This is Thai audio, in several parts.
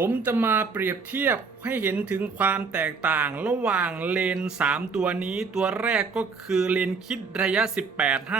ผมจะมาเปรียบเทียบให้เห็นถึงความแตกต่างระหว่างเลนส์3ตัวนี้ตัวแรกก็คือเลนส์คิดระยะ 18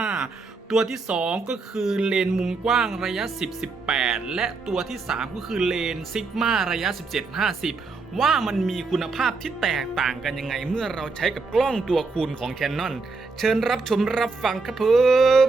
55 ตัวที่ 2 ก็คือเลนส์มุมกว้างระยะ 10 18 และตัวที่ 3 ก็คือเลนซิกมาระยะ 17 50 ว่ามันมีคุณภาพที่แตกต่างกันยังไง เมื่อเราใช้กับกล้องตัวคูณของ Canon เชิญรับชมรับฟังครับผม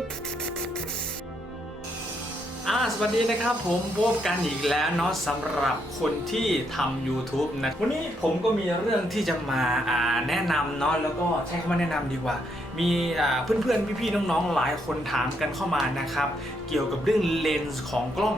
อ่าสวัสดีนะครับผมพบกันอีกแล้วเนาะสำหรับคนที่ทำ YouTube นะ วันนี้ผมก็มีเรื่องที่จะมาอ่าแนะนำเนาะแล้วก็ใช้คำว่าแนะนำดีกว่า มีอ่าเพื่อนๆ พี่ๆ น้องๆ หลายคนถามกันเข้ามานะครับ เกี่ยวกับเรื่องเลนส์ของกล้อง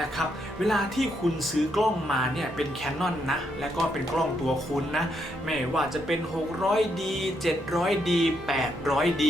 นะครับ เวลาที่คุณซื้อกล้องมาเนี่ยเป็น Canon นนะ แล้วก็เป็นกล้องตัวคุณนะ ไม่ว่าจะเป็น 600D 700D 800D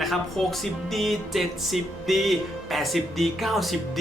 นะครับ 60D 70D 80D 90D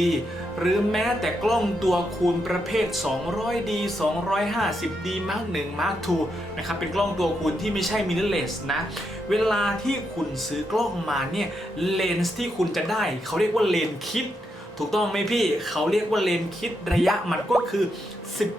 หรือแม้แต่กล้องตัวคูณประเภท 200D 250D Mark 1 Mark 2นะครับ เป็นกล้องตัวคูณที่ไม่ใช่ mirrorless นะ เวลาที่คุณซื้อกล้องมาเนี่ย เลนส์ที่คุณจะได้ เขาเรียกว่าเลนส์คิด ถูกต้องไหมพี่เขาเรียกว่าเลนส์คิดระยะมันก็คือ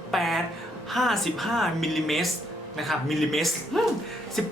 18 55มิลลิเมตรนะครับมิลลิเมตรอืม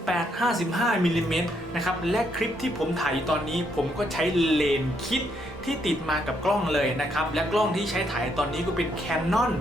18 55มิลลิเมตรนะครับและคลิปที่ผมถ่ายอยู่ตอนนี้ผมก็ใช้เลนส์คิดที่ติดมากับกล้องเลยนะครับและกล้องที่ใช้ถ่ายตอนนี้ก็เป็น Canon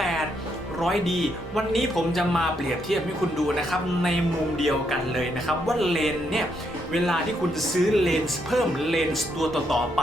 800D วันนี้ผมจะมาเปรียบเทียบให้คุณดูนะครับ ในมุมเดียวกันเลยนะครับ ว่าเลนส์เนี่ย เวลาที่คุณจะซื้อเลนส์เพิ่มเลนส์ตัวต่อๆไป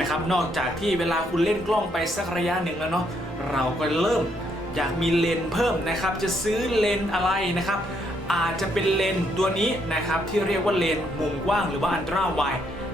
นะครับ นอกจากที่เวลาคุณเล่นกล้องไปสักระยะหนึ่งแล้วเนาะเราก็เริ่มอยากมีเลนส์เพิ่มนะครับ จะซื้อเลนส์อะไรนะครับ อาจจะเป็นเลนส์ตัวนี้นะครับที่เรียกว่าเลนส์มุมกว้างหรือว่าอันตราไว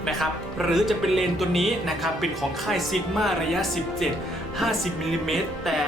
นะครับหรือจะเป็นเลนส์ตัวนี้นะครับเป็นของค่ายซิกมาระยะ 17 50มิลลิเมตรแต่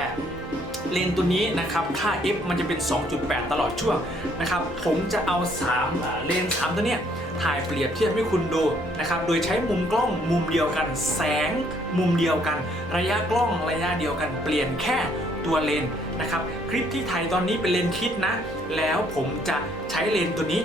เลนตัวนี้นะครับค่า f มันจะเป็น 2.8 ตลอดช่วงนะครับ ผมจะเอา 3 เลนส์3ตัวเนี้ยถ่ายเปรียบเทียบให้คุณดูนะครับ โดยใช้มุมกล้องมุมเดียวกัน แสงมุมเดียวกัน ระยะกล้องระยะเดียวกัน เปลี่ยนแค่ตัวเลนนะครับ คลิปที่ถ่ายตอนนี้เป็นเลนคิดนะ แล้วผมจะใช้เลนตัวนี้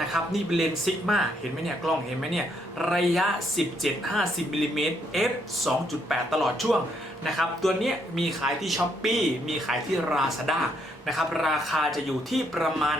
นะครับนี่เป็นเลนส์ซิกมาเห็นไหมเนี่ยกล้องเห็นไหมเนี่ยระยะ 17-50มิลลิเมตร f 2.8 ตลอดช่วงนะครับตัวนี้มีขายที่ s h อ p e e มีขายที่ Lazada นะครับราคาจะอยู่ที่ประมาณ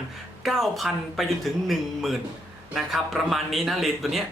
9,000 ไปจนถึง 10,000นะครับประมาณนี้นะเลนส์ตัวนี้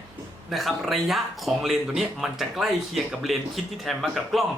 นะครับระยะของเลนส์ตัวนี้มันจะใกล้เคียงกับเลนส์คิดที่แถมมากับกล้อง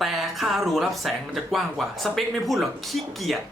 แต่ค่ารูรับแสงมันจะกว้างกว่า สเปคไม่พูดหรอกขี้เกียจ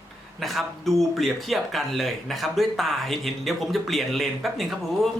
นะครับดูเปรียบเทียบกันเลยนะครับด้วยตาเห็นเห็นเดี๋ยวผมจะเปลี่ยนเลนแป๊บหนึ่งครับผม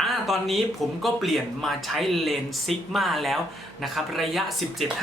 อ่าตอนนี้ผมก็เปลี่ยนมาใช้เลนซิกมาแล้วนะครับระยะ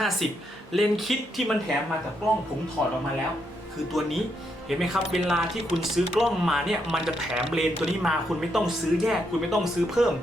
17-50 เลนคิดที่มันแถมมากับกล้องผมถอดออกมาแล้ว คือตัวนี้เห็นไหมครับเวลาที่คุณซื้อกล้องมาเนี่ยมันจะแถมเลนตัวนี้มาคุณไม่ต้องซื้อแยก คุณไม่ต้องซื้อเพิ่ม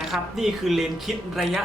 นะครับนี่คือเลนคิดระยะ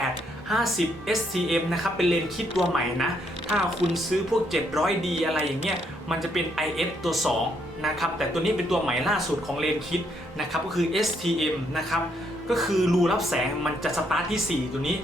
18 50 SCM นะครับเป็นเลนคิดตัวใหม่นะ ถ้าคุณซื้อพวก 700D อะไรอย่างเงี้ยมันจะเป็น IS ตัว 2 นะครับ แต่ตัวนี้เป็นตัวใหม่ล่าสุดของเลนคิดนะครับก็คือ STM นะครับก็คือรูรับแสงมันจะสตาร์ทที่ 4 ตัวนี้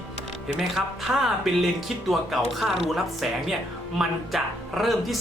เห็นไหมครับ ถ้าเป็นเลนคิดตัวเก่าค่ารูรับแสงเนี่ย มันจะเริ่มที่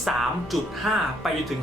3.5 ไปจนถึง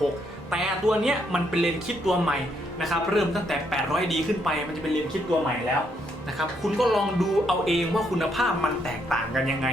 5.6 แต่ตัวเนี้ยมันเป็นเลนคิดตัวใหม่นะครับ เริ่มตั้งแต่ 800D ขึ้นไป มันจะเป็นเลนคิดตัวใหม่แล้ว นะครับคุณก็ลองดูเอาเองว่าคุณภาพมันแตกต่างกันยังไง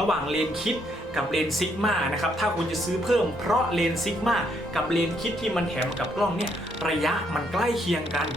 ระหว่างเลนคิดกับเลนซิกมานะครับถ้าคุณจะซื้อเพิ่มเพราะเลนซิกมากับเลนคิดที่มันแถมกับกล้องเนี่ยระยะมันใกล้เคียงกัน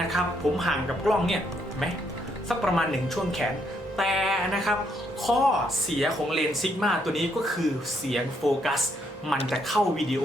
นะครับผมห่างกับกล้องเนี่ยไหมสักประมาณหนึ่งช่วงแขนแต่นะครับข้อเสียของเลนส์ซิกมาตัวนี้ก็คือเสียงโฟกัสมันจะเข้าวิดีโอ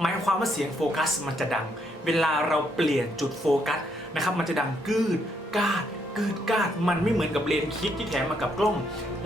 หมายความว่าเสียงโฟกัสมันจะดัง เวลาเราเปลี่ยนจุดโฟกัสนะครับมันจะดังกืดกาด กืดกาดมันไม่เหมือนกับเลนส์คิดที่แถมมากับกล้อง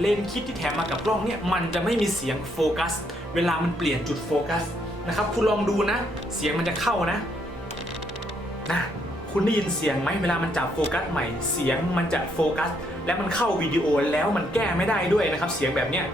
เลนส์คิดที่แถมมากับกล้องเนี่ยมันจะไม่มีเสียงโฟกัส เวลามันเปลี่ยนจุดโฟกัสนะครับคุณลองดูนะ เสียงมันจะเข้านะนะคุณได้ยินเสียงไหมเวลามันจับโฟกัสใหม่เสียงมันจะโฟกัส และมันเข้าวิดีโอแล้วมันแก้ไม่ได้ด้วยนะครับ เสียงแบบเนี้ย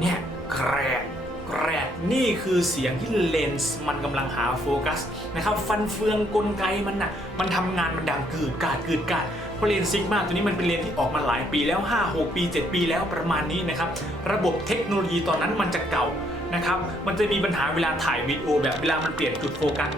เนี่ยแกรก แกรกนี่คือเสียงที่เลนส์มันกำลังหาโฟกัสนะครับฟันเฟืองกลไกมันน่ะมันทำงานมันดังกืดกาดกืดกาดเพราะเลนส์ซิกมาตัวนี้มันเป็นเลนส์ที่ออกมาหลายปีแล้ว 5 6 ปี 7 ปีแล้วประมาณนี้นะครับระบบเทคโนโลยีตอนนั้นมันจะเก่านะครับมันจะมีปัญหาเวลาถ่ายวิดีโอแบบเวลามันเปลี่ยนจุดโฟกัส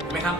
เห็นไหมครับ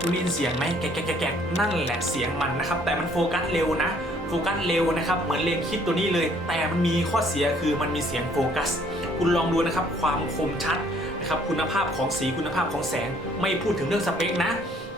คุณได้ยินเสียงไหมแกะแกะแกะแกนั่นแหละเสียงมันนะครับแต่มันโฟกัสเร็วนะ ฟกัสเร็วนะครับ เหมือนเลนส์คิดตัวนี้เลย แต่มันมีข้อเสียคือมันมีเสียงโฟกัส คุณลองดูนะครับความคมชัดนะครับคุณภาพของสีคุณภาพของแสง ไม่พูดถึงเรื่องสเปคนะ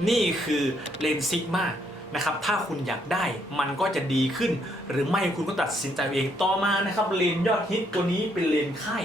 นี่คือเลนส์ซิกมานะครับถ้าคุณอยากได้มันก็จะดีขึ้น หรือไม่คุณก็ตัดสินใจเองต่อมานะครับเลนส์ยอดฮิตตัวนี้เป็นเลนส์ค่าย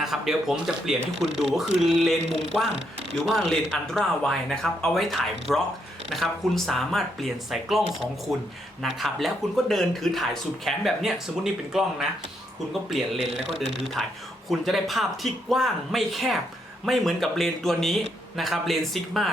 นะครับเดี๋ยวผมจะเปลี่ยนให้คุณดูก็คือเลนมุมกว้าง หรือว่าเลนอันตราไวนะครับเอาไว้ถ่ายบล็อกนะครับคุณสามารถเปลี่ยนใส่กล้องของคุณนะครับแล้วคุณก็เดินถือถ่ายสุดแขนแบบเนี้ยสมมตินี่เป็นกล้องนะ คุณก็เปลี่ยนเลนแล้วก็เดินถือถ่าย คุณจะได้ภาพที่กว้างไม่แคบ ไม่เหมือนกับเลนตัวนี้นะครับเลนซิกมา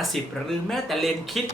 1750 หรือแม้แต่เลนคิด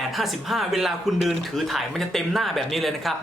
1855 เวลาคุณเดินถือถ่ายมันจะเต็มหน้าแบบนี้เลยนะครับ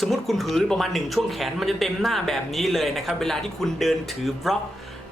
สมมติคุณถือประมาณ1ช่วงแขนมันจะเต็มหน้าแบบนี้เลยนะครับเวลาที่คุณเดินถือบล็อก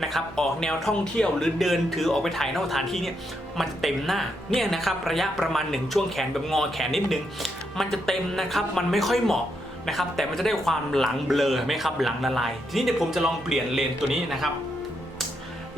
นะครับออกแนวท่องเที่ยวหรือเดินถือออกไปถ่ายนอกสถานที่เนี่ยมันจะเต็มหน้าเนี่ยนะครับระยะประมาณ1ช่วงแขนแบบงอแขนนิดนึง มันจะเต็มนะครับมันไม่ค่อยเหมาะนะครับแต่มันจะได้ความหลังเบลอไหมครับหลังละลายทีนี้เดี๋ยวผมจะลองเปลี่ยนเลนส์ตัวนี้นะครับ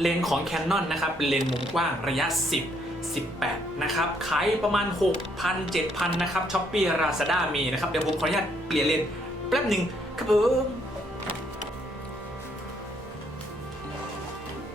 เลนส์ของ Canon นะครับเป็นเลนส์มุมกว้างระยะ 10 18 นะครับ ขายประมาณ 6,000 7,000 นะครับช้อปปี้ราซาด้ามีนะครับ เดี๋ยวผมขออนุญาตเปลี่ยนเลนส์แป๊บหนึ่งครับผม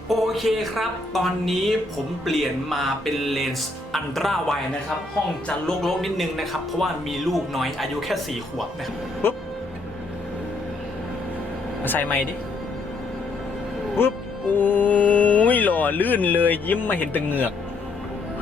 โอเคครับ ตอนนี้ผมเปลี่ยนมาเป็นเลนส์อันตราไวนะครับ ห้องจะโล่งๆนิดนึงนะครับ เพราะว่ามีลูกน้อยอายุแค่ 4 ขวบนะครับปุ๊บมาใส่ไม้ดิปุ๊บอุ้ยหล่อลื่นเลยยิ้มมาเห็นแต่เหงือก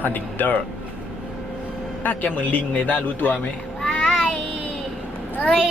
ฮันดิงเดอร์หน้าแกเหมือนลิงเลยได้รู้ตัวไหมไปเอ้ย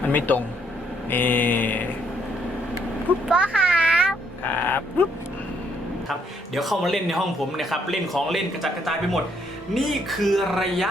มันไม่ตรง นี่พ่อครับครับปุ๊บครับเดี๋ยวเข้ามาเล่นในห้องผมนะครับ เล่นของเล่นกระจัดกระจายไปหมด นี่คือระยะ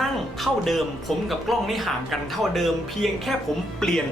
นั่งเท่าเดิม ผมกับกล้องนี่ห่างกันเท่าเดิม เพียงแค่ผมเปลี่ยน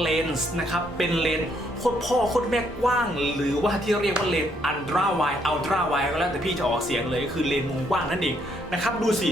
เลนส์นะครับ เป็นเลนส์ โคตรพ่อโคตรแม่กว้าง หรือว่าที่เรียกว่าเลนอันตราไวอัลตราไวก็แล้วแต่พี่จะออกเสียงเลยก็คือเลนมุมกว้างนั่นเองนะครับดูสิ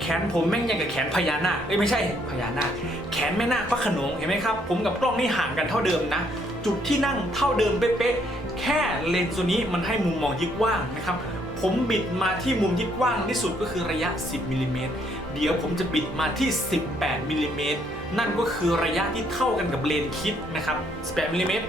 แขนผมแม่งยังกับแขนพญานาคเอ้ยไม่ใช่พญานาคแขนแม่นาคพระขนงเห็นไหมครับ ผมกับกล้องนี่ห่างกันเท่าเดิมนะ จุดที่นั่งเท่าเดิมเป๊ะๆแค่เลนส์ตัวนี้มันให้มุมมองยิกกว้างนะครับผมบิดมาที่มุมยิกกว้างที่สุดก็คือระยะ 10มิลลิเมตรเดี๋ยวผมจะบิดมาที่ 18มิลลิเมตรนั่นก็คือระยะที่เท่ากันกับเลนคิดนะครับ18มิลลิเมตร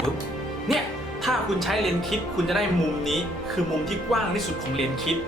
ปึ๊บเนี่ยถ้าคุณใช้เลนส์คิดคุณจะได้มุมนี้คือมุมที่กว้างที่สุดของเลนส์คิด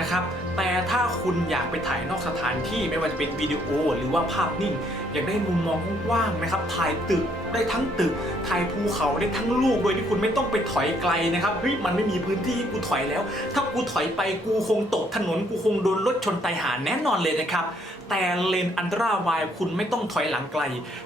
นะครับแต่ถ้าคุณอยากไปถ่ายนอกสถานที่ไม่ว่าจะเป็นวิดีโอหรือว่าภาพนิ่ง อยากได้มุมมองกว้างๆนะครับ ถ่ายตึกได้ทั้งตึก ถ่ายภูเขาได้ทั้งลูกโดยที่คุณไม่ต้องไปถอยไกลนะครับเฮ้ยมันไม่มีพื้นที่ให้กูถอยแล้ว ถ้ากูถอยไปกูคงตกถนนกูคงโดนรถชนตายหาแน่นอนเลยนะครับ แต่เลนส์อันตราไวคุณไม่ต้องถอยหลังไกล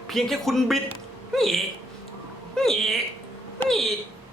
เพียงแค่คุณบิดนี่ นี่นี่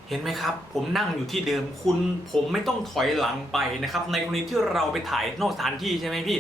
เห็นไหมครับ ผมนั่งอยู่ที่เดิมคุณผมไม่ต้องถอยหลังไปนะครับ ในกรณีที่เราไปถ่ายนอกสถานที่ใช่ไหมพี่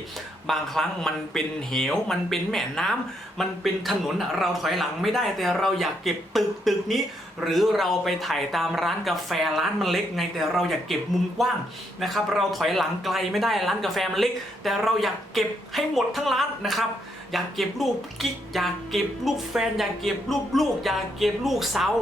บางครั้งมันเป็นเหว มันเป็นแม่น้ำมันเป็นถนนเราถอยหลังไม่ได้ แต่เราอยากเก็บตึกตึกนี้ หรือเราไปถ่ายตามร้านกาแฟร้านมันเล็กไง แต่เราอยากเก็บมุมกว้างนะครับ เราถอยหลังไกลไม่ได้ร้านกาแฟมันเล็ก แต่เราอยากเก็บให้หมดทั้งร้านนะครับ อยากเก็บรูปกิ๊กอยากเก็บรูปแฟน อยากเก็บรูปลูก อยากเก็บลูกสาว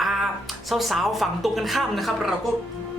อาสาวๆฝั่งตรงกันข้ามนะครับ เราก็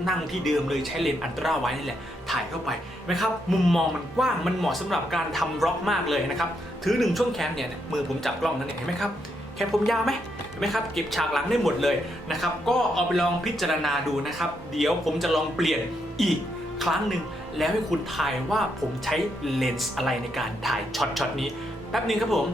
นั่งที่เดิมเลยใช้เลนส์อันตราไว้นี่แหละ ถ่ายเข้าไปไหมครับมุมมองมันกว้างมันเหมาะสำหรับการทำร็อกมากเลยนะครับถือหนึ่งช่วงแขนเนี่ยมือผมจับกล้องนั่นเนี่ยเห็นไหมครับแขนผมยาวไหมเห็นไหมครับเก็บฉากหลังได้หมดเลยนะครับก็เอาไปลองพิจารณาดูนะครับ เดี๋ยวผมจะลองเปลี่ยนอีกครั้งหนึ่ง แล้วให้คุณทายว่าผมใช้เลนส์อะไรในการถ่ายช็อตช็อตนี้ แป๊บหนึงครับผม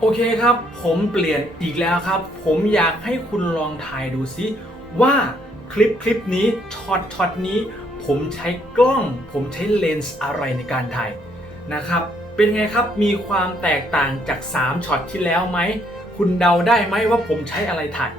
โอเคครับ ผมเปลี่ยนอีกแล้วครับ ผมอยากให้คุณลองทายดูซิว่าคลิปคลิปนี้ช็อตช็อตนี้ ผมใช้กล้อง ผมใช้เลนส์อะไรในการถ่ายนะครับ เป็นไงครับมีความแตกต่างจาก 3ช็อตที่แล้วไหมคุณเดาได้ไหมว่าผมใช้อะไรถ่าย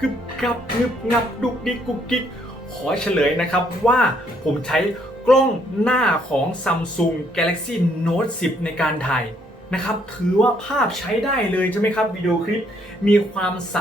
กึบกับงึบงับดุกดิกกุกกิก ขอเฉลยนะครับว่าผมใช้กล้องหน้าของ Samsung Galaxy Note 10 ในการถ่ายนะครับถือว่าภาพใช้ได้เลยใช่ไหมครับวิดีโอคลิป มีความใส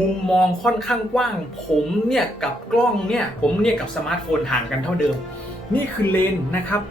มุมมองค่อนข้างกว้าง ผมเนี่ยกับกล้องเนี่ยผมเนี่ยกับสมาร์ทโฟนห่างกันเท่าเดิม นี่คือเลนนะครับ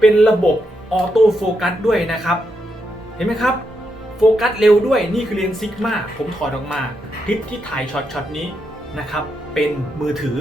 เป็นระบบออโต้โฟกัสด้วยนะครับ เห็นไหมครับ โฟกัสเร็วด้วยนี่คือเลนซิกมาผมถอดออกมาคลิปที่ถ่ายช็อตช็อตนี้นะครับ เป็นมือถือ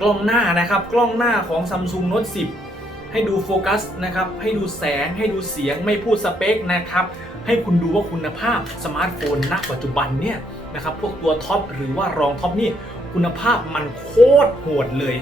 กล้องหน้านะครับ กล้องหน้าของ Samsung Note 10 ให้ดูโฟกัสนะครับ ให้ดูแสง ให้ดูเสียง ไม่พูดสเปคนะครับ ให้คุณดูว่าคุณภาพสมาร์ทโฟนณปัจจุบันเนี่ยนะครับ พวกตัวท็อปหรือว่ารองท็อปนี่คุณภาพมันโคตรโหดเลย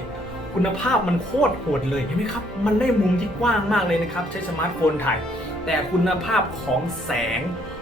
คุณภาพมันโคตรโหดเลยเห็นไหมครับ มันได้มุมที่กว้างมากเลยนะครับ ใช้สมาร์ทโฟนถ่าย แต่คุณภาพของแสง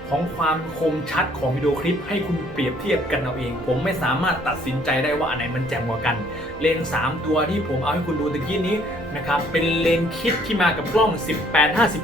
ของความคมชัดของวิดีโอคลิปให้คุณเปรียบเทียบกันเอาเอง ผมไม่สามารถตัดสินใจได้ว่าอันไหนมันแจ่มกว่ากัน เลนส์3ตัวที่ผมเอาให้คุณดูตะกี้นี้นะครับเป็นเลนส์คิดที่มากับกล้อง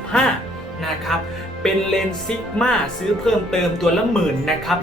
18-55 นะครับเป็นเลนส์ซิกมาซื้อเพิ่มเติมตัวละหมื่นนะครับ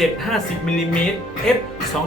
17-50มิลลิเมตร f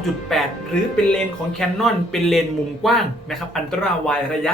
2.8 หรือเป็นเลนส์ของ Canon เป็นเลนส์มุมกว้างนะครับอันตราไวด์ระยะ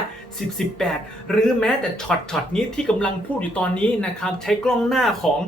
10-18 หรือแม้แต่ช็อตช็อตนี้ที่กำลังพูดอยู่ตอนนี้นะครับใช้กล้องหน้าของ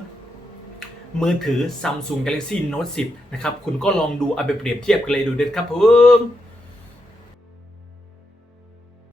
มือถือ Samsung Galaxy Note 10 นะครับ คุณก็ลองดูเอาไปเปรียบเทียบกันเลยดูเด็ดครับผม